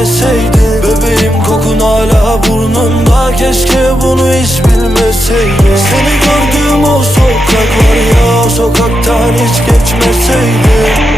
etmeseydin Bebeğim kokun hala burnumda Keşke bunu hiç bilmeseydin. Seni gördüğüm o sokak var ya O sokaktan hiç geçmeseydin.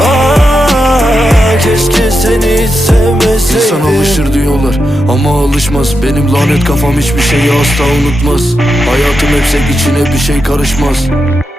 Aa, Keşke seni hiç sevmeseydin. İnsan alışır diyorlar ama alışmaz. Benim lanet kafam hiçbir şeyi asla unutmaz. Hayatım hepsek içine bir şey karışmaz.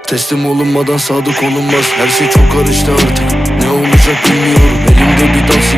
Teslim olunmadan sadık olunmaz. Her şey çok karıştı artık. Ne olacak bilmiyorum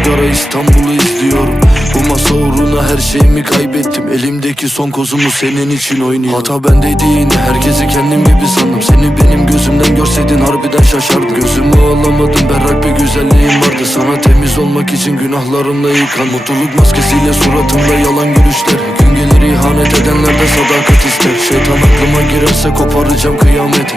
sigara İstanbul'u izliyorum. Bu masa uğruna her şeyimi kaybettim. Elimdeki son kozumu senin için oynuyorum. Hata bendeydi yine herkesi kendim gibi sandım. Seni benim gözümden görseydin harbiden şaşardım. Gözümü alamadım berrak bir güzelliğim vardı. Sana temiz olmak için günahlarımla yıkan Mutluluk maskesiyle suratımda yalan gülüşler. Gün gelir ihanet edenler de sadakat ister. Şeytan aklıma girerse koparacağım kıyamet.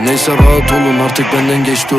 Neyse rahat olun artık benden geçti